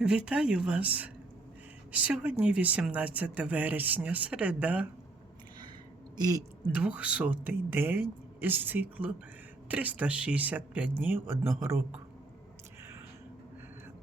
Вітаю вас! Сьогодні 18 вересня, середа і 200-й день із циклу 365 днів одного року.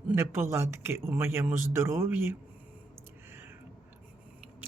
Неполадки у моєму здоров'ї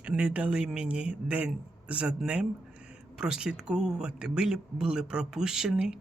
не дали мені день за днем прослідковувати. Були, пропущені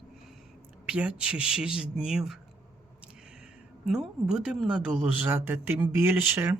5 чи 6 днів Ну, будемо надолужати. Тим більше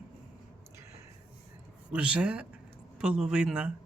вже половина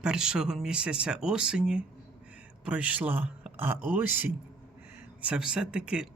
першого місяця осені пройшла, а осінь це все-таки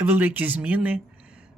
великі зміни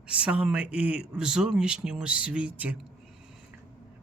саме і в зовнішньому світі.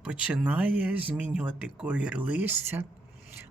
Починає змінювати колір листя,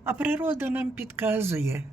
а природа нам підказує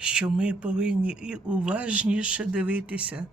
що ми повинні і уважніше дивитися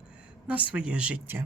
на своє життя.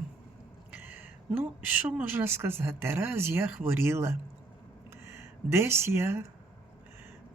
Ну, що можна сказати? Раз я хворіла, десь я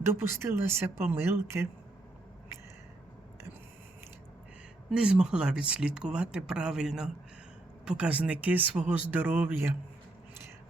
допустилася помилки, не змогла відслідкувати правильно показники свого здоров'я.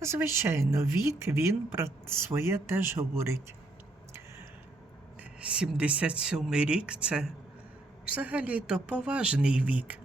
Звичайно, вік він про своє теж говорить. 77 рік це взагалі-то поважний вік.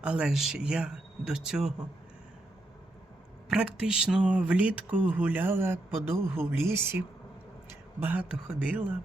Але ж я до цього практично влітку гуляла подовгу в лісі, багато ходила,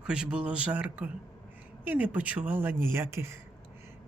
хоч було жарко, і не почувала ніяких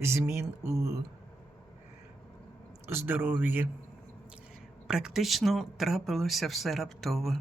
змін у здоров'ї. Практично трапилося все раптово.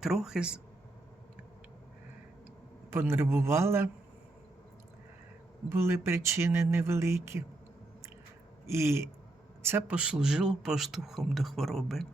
Трохи понервувала, були причини невеликі, і це послужило поштовхом до хвороби.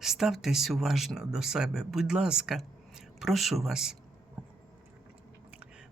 Ставтесь уважно до себе, будь ласка, прошу вас.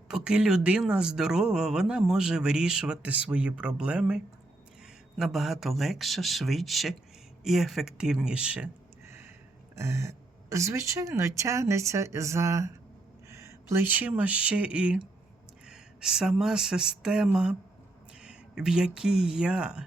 Поки людина здорова, вона може вирішувати свої проблеми набагато легше, швидше і ефективніше. Е, Звичайно, тягнеться за плечима ще і сама система, в якій я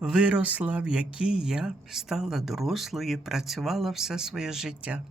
виросла, в якій я стала дорослою, працювала все своє життя.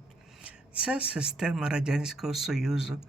Це система Радянського Союзу.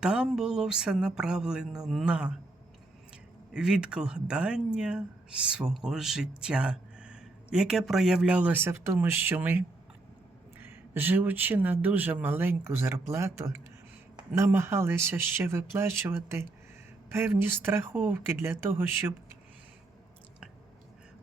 Там було все направлено на відкладання свого життя, яке проявлялося в тому, що ми, живучи на дуже маленьку зарплату, намагалися ще виплачувати певні страховки для того, щоб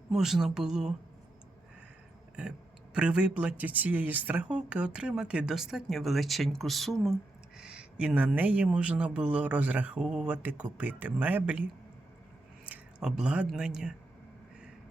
можна було е, при виплаті цієї страховки отримати достатньо величеньку суму, і на неї можна було розраховувати, купити меблі, обладнання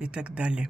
і так далі.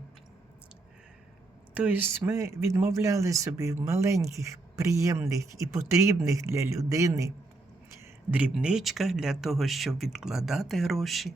Тобто ми відмовляли собі в маленьких, приємних і потрібних для людини дрібничках для того, щоб відкладати гроші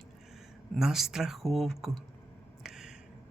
на страховку.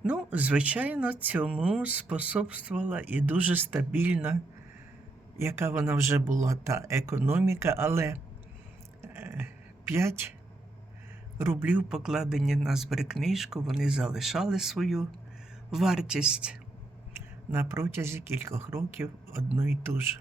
Ну, звичайно, цьому способствувала і дуже стабільна, яка вона вже була та економіка, але 5 рублів, покладені на зберкнижку, вони залишали свою вартість на протязі кількох років одну і ту ж.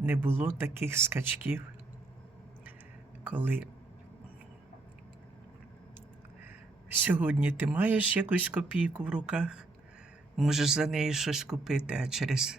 Не було таких скачків, коли сьогодні ти маєш якусь копійку в руках, можеш за неї щось купити, а через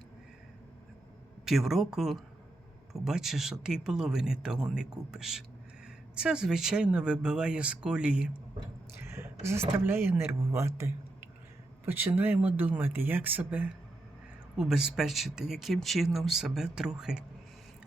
півроку побачиш, що ти й половини того не купиш. Це, звичайно, вибиває з колії, заставляє нервувати починаємо думати, як себе убезпечити, яким чином себе трохи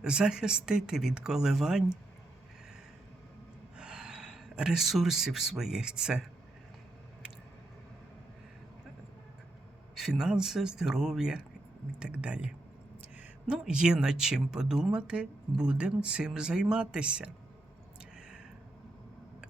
захистити від коливань ресурсів своїх. Це фінанси, здоров'я і так далі. Ну, є над чим подумати, будемо цим займатися.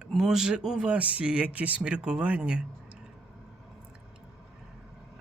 Може, у вас є якісь міркування?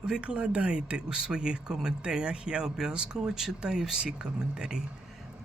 Викладайте у своїх коментарях. Я обов'язково читаю всі коментарі.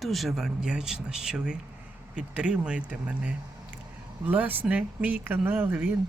Дуже вам вдячна, що ви підтримуєте мене Власне, мій канал він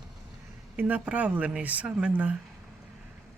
і направлений саме на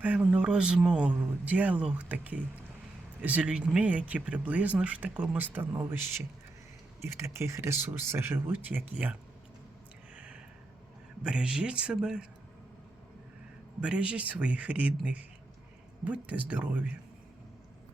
певну розмову, діалог такий з людьми, які приблизно в такому становищі і в таких ресурсах живуть, як я. Бережіть себе, бережіть своїх рідних, будьте здорові.